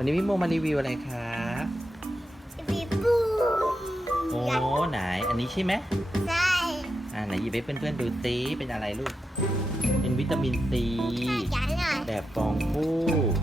วันนี้พี่โมมารีวิวอะไรครับบีบูโอ้ไหน อันนี้ใช่ไหมใช่อ่าไหนหยิบให้เพื่อนๆดูตีเป็นอะไรลูก เป็นวิตามินซีใช่หน่อยแบบฟองฟู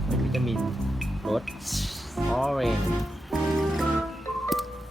เป็นวิตามินรสออเรนจ์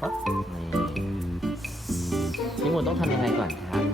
ป๊อปนี่พี่โมต้องทำยังไงก่อนครับ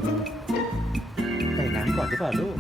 ใส่น้ำก่อนหรือเปล่าลูก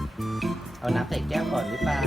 เอาน้ำใส่แก้วก่อนหรือเปล่า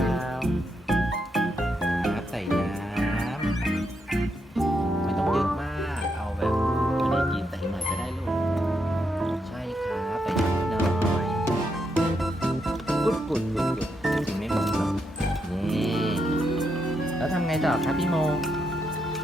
แล้วทำไงต่อครับพี่โม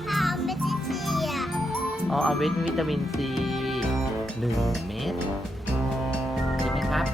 เอาไม่ใช่เชียร์อ๋อเอาเวทวิตามินซีหนึ่งเม็ดใช่ไหมครับ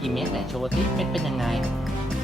กี่เม็ดไหนโชว์ที่เม็ดเป็นยังไง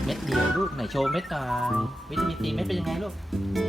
เม็ดเดียวลูกไหนโชว์เม็ดหน่อยวิตามินซีเม็ดเป็นยังไงลูกนี่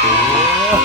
โอ้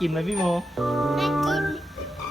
กินไหมพี่โม น่ากิน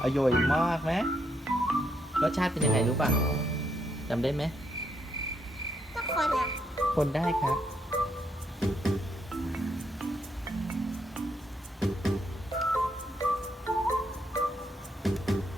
อร่อยมากไหมรสชาติเป็นยังไงรู้ป่ะจำได้ไหมทุกคนอะคนได้ครับ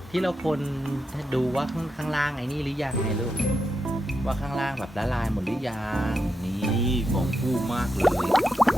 ที่เราคนดูว่าข้างข้างล่างไอ้นี่หรือยังไงลูก ว่าข้างล่างแบบละลายหมดหรือยังนี่ของฟูมากเลย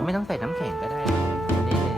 อ๋อไม่ต้องใส่น้ำแข็งก็ได้กินได้เลย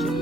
ชึบ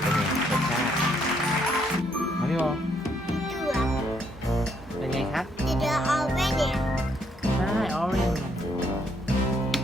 เป็นไงรสชาติมาพี่โมดูอะเป็นไงครับเดี๋ยวเดี๋ยวเอาไปเนี่ยใช่ออเรนจ์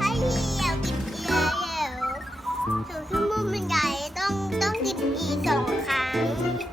ถ้าที่อยากกินเยอะๆถึงชั่วโมงมันใหญ่ต้องต้องกินอีกสองครั้ง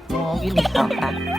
โอ้กินอีกสองครับ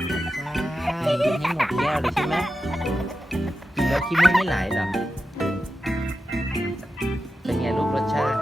ขี้มูกไม่ไหลเหรอ เป็นไงลูกรสชาติ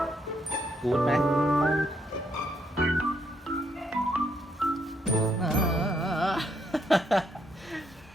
กูดไหม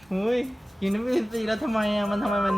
เฮ้ยกินน้ำมันซีแล้วทำไมอะ มันทำไมมัน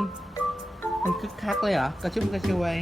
มันคึกคักเลยเหรอ กระชุ่มกระชวย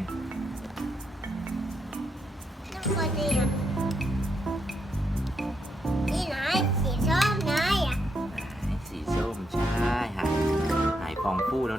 ทุกคนเนี่ย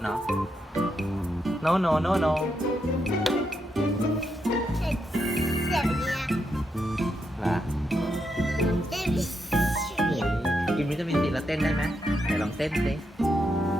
เนาะ no no no no เสร็จเสร็จเนี่ยล่ะได้วิสกินวิตามินซีแล้วเต้นได้ไหมไหนลองเต้นสิ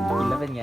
กินแล้วเป็นไง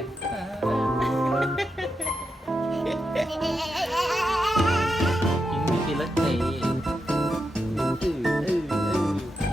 กินวิตามินซีแล้วเต้นอืออืออือ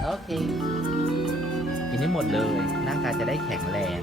โอเค กินให้หมดเลยร่างกายจะได้แข็งแรง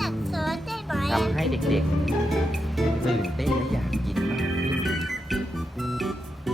ตัดซอสได้ไหมทำให้เด็กๆตื่นเต้นและอยากกินมากขึ้น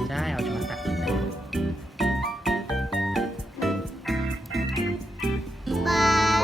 ใช่เอาช้อนตักกินได้บาย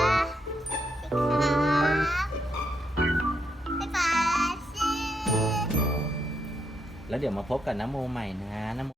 ครับบ๊ายบายสิ แล้วเดี๋ยวมาพบกับน้ำโมใหม่นะน้ำโม